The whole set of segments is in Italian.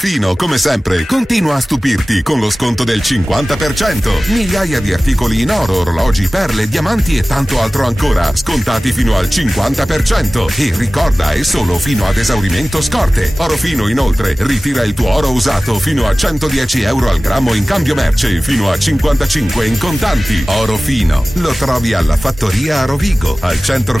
Fino, come sempre, continua a stupirti con lo sconto del 50%. Migliaia di articoli in oro, orologi, perle, diamanti e tanto altro ancora, scontati fino al 50%. E ricorda, è solo fino ad esaurimento scorte. Oro Fino, inoltre, ritira il tuo oro usato fino a 110 euro al grammo in cambio merce, fino a 55 in contanti. Oro Fino, lo trovi alla fattoria a Rovigo, al centro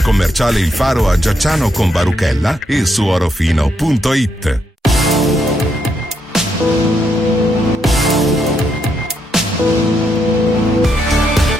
commerciale Il Faro a Giacciano con Baruchella e su orofino.it.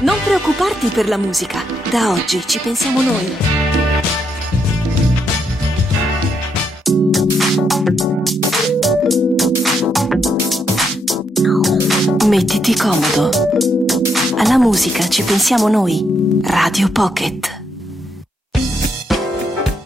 Non preoccuparti per la musica. Da oggi ci pensiamo noi. Mettiti comodo. Alla musica ci pensiamo noi. Radio Pocket.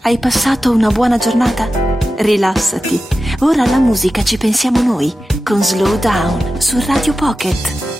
Hai passato una buona giornata? Rilassati. Ora alla musica ci pensiamo noi con Slow Down su Radio Pocket.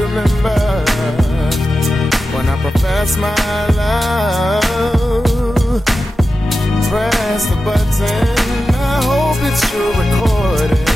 Remember when I profess my love. Press the button. I hope it's your recording.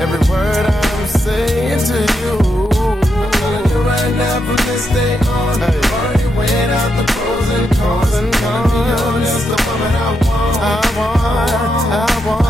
Every word I'm saying to you. I'm telling you right now from this day on. Hey. Already weighed out the pros and cons. And cons. You're just the woman I want. I want. I want.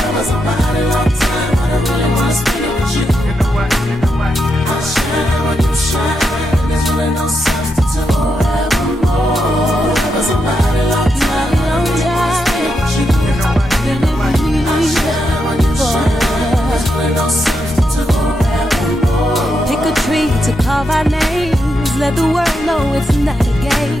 Let the world know it's not a game.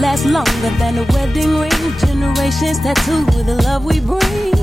Last longer than a wedding ring. Generations tattooed with the love we bring.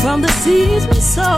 From the seeds we sow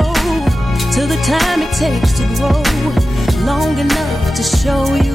to the time it takes to grow. Long enough to show you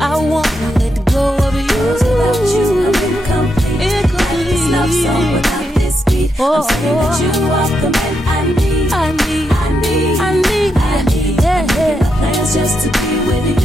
I won't let go of you. Without you, I'm incomplete. Incomplete. This love song without this beat. I'm oh. saying that you are the man I need. I need, I need. I need, I need. yeah, yeah. Plans just to be with you.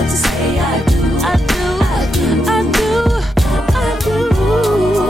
love to say I do. I do. I do. I do. I do. I do. I do.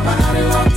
I do. I do. I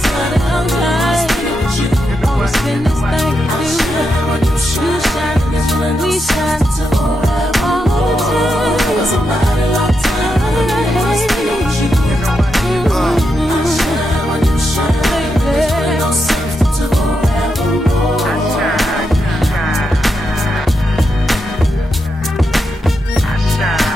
do. I do. I do. I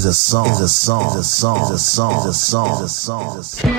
Is a song. Is a song. Is a song. Is a song. Is a song. Is a song.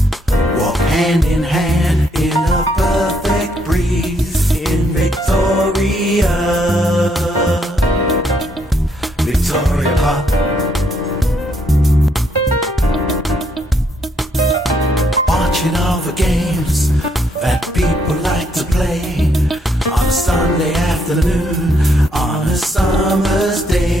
Sunday afternoon on a summer's day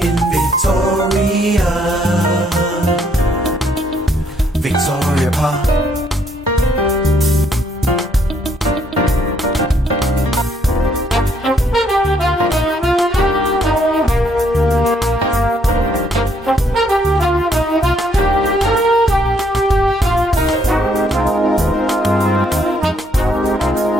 in Victoria. Victoria Park.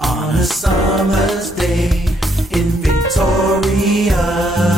On a summer's day in Victoria.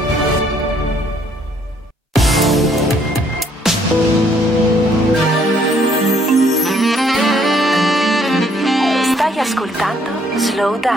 不大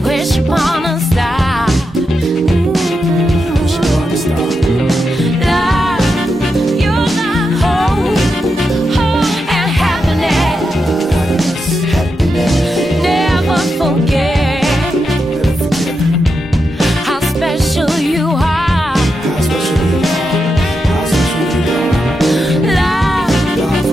wish upon a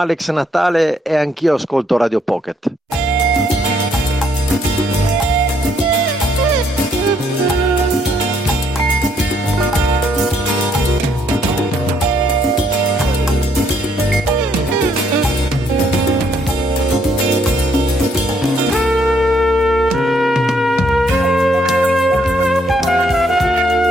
Alex Natale e anch'io ascolto Radio Pocket.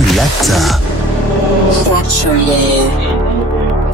se.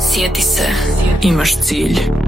Sjeti se, imaš cilj.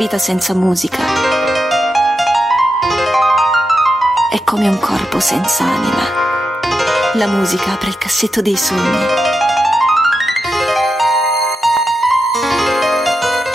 vita senza musica è come un corpo senza anima. La musica apre il cassetto dei sogni.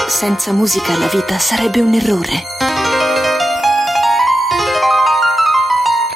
Senza musica la vita sarebbe un errore.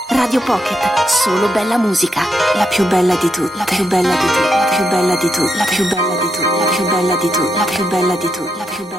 Radio Pocket, solo bella musica. La più bella di tu, la più bella di tu, la più bella di tu, la più bella di tu, la più bella di tu, la più bella di tu, la più bella.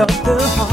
聊得好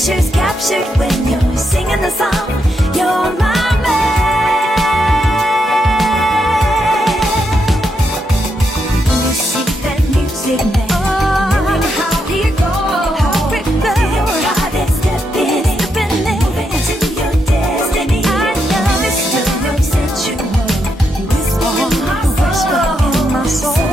pictures captured when you're singing the song.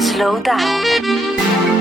Slow Down.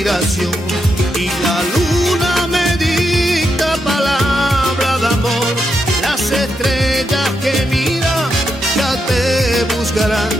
Y la luna me dicta palabra de amor. Las estrellas que mira ya te buscarán.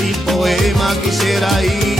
Mi poema quisiera inventar.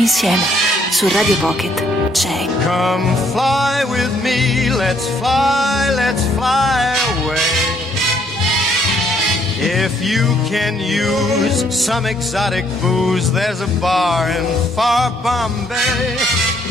Insieme. Su Radio Pocket c'è Come fly with me, let's fly, let's fly away. If you can use some exotic booze, there's a bar in far Bombay.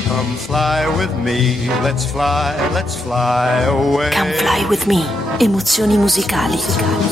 Come fly with me, let's fly, let's fly away. Come Fly With Me. Emozioni musicali.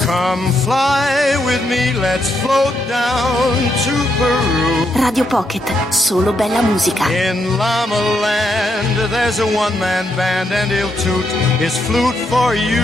Come fly with me, let's float down to Peru. Radio Pocket, solo bella musica. Land, there's a one-man band and he'll toot his flute for you.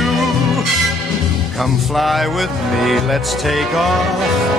Come fly with me, let's take off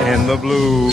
in the blue.